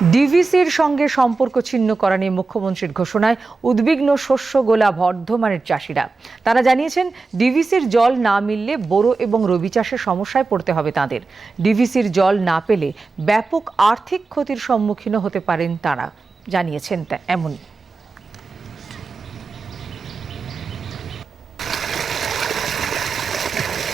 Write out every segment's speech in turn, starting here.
ডিভিসির সঙ্গে সম্পর্ক ছিন্ন করা নিয়ে মুখ্যমন্ত্রীর ঘোষণায় উদ্বিগ্ন শস্য গোলা বর্ধমানের চাষিরা। তারা জানিয়েছেন, ডিভিসির জল না মিললে বোরো এবং রবি চাষের সমস্যায় পড়তে হবে তাদের। ডিভিসির জল না পেলে ব্যাপক আর্থিক ক্ষতির সম্মুখীন হতে পারেন তারা, জানিয়েছেন তা এমনই।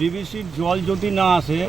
ডিবিসির জল যদি না আসে,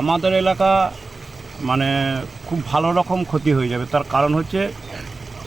আমাদের এলাকা মানে খুব ভালো রকম ক্ষতি হয়ে যাবে। তার কারণ হচ্ছে,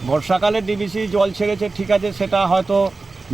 বর্ষাকালে ডিবিসি জল ছেড়েছে, ঠিক আছে, সেটা হয়তো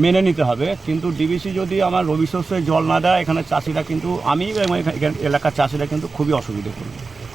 মেনে নিতে হবে। কিন্তু ডিবিসি যদি আমার রবি শস্যে জল না দেয়, এখানে চাষিরা কিন্তু, আমি এলাকার চাষিরা কিন্তু খুবই অসুবিধে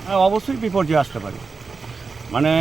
হ্যাঁ অবশ্যই বিপর্যয় আসতে পারে। মানে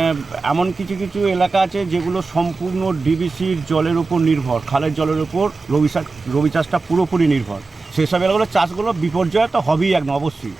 এমন কিছু কিছু এলাকা আছে যেগুলো সম্পূর্ণ ডিবিসির জলের উপর নির্ভর, খালের জলের উপর রবি রবি চাষটা পুরোপুরি নির্ভর। সেসব এলাকাগুলো চাষগুলো বিপর্যয় তো হবেই একদম অবশ্যই।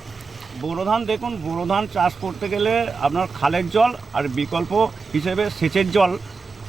বোরো ধান দেখুন বোরো ধান চাষ করতে গেলে আপনার খালের জল আর বিকল্প হিসেবে সেচের জল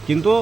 কিন্তু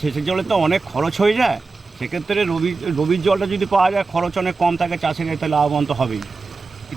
সেচের জলে তো অনেক খরচ হয়ে যায়। সেক্ষেত্রে রবি রবির জলটা যদি পাওয়া যায় খরচ অনেক কম থাকে চাষিরা তাহলে লাভবান তো হবেই।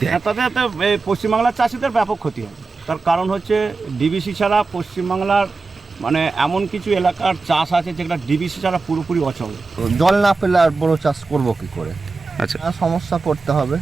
হ্যাঁ, তাতে পশ্চিমবাংলার চাষিদের ব্যাপক ক্ষতি হয়। তার কারণ হচ্ছে ডিবিসি ছাড়া পশ্চিমবাংলার মানে এমন কিছু এলাকার চাষ আছে যেগুলো ডিবিসি ছাড়া পুরোপুরি অচল। জল না পেলে আর বড় চাষ করব কি করে? আচ্ছা। হ্যাঁ, সমস্যা পড়তে হবে।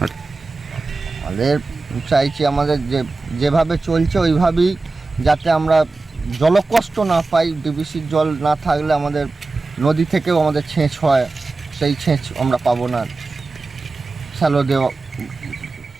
আচ্ছা। আমাদের চাইছি আমাদের যে যেভাবে চলছে ওইভাবেই যাতে আমরা জলকষ্ট না পাই ডিবিসির জল না থাকলে আমাদের নদী থেকেও আমাদের ছেঁচ হয় সেই ছেঁচ আমরা পাবো না। শ্যালো দেওয়া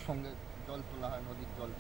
সঙ্গে জল তোলা হয় নদীর জল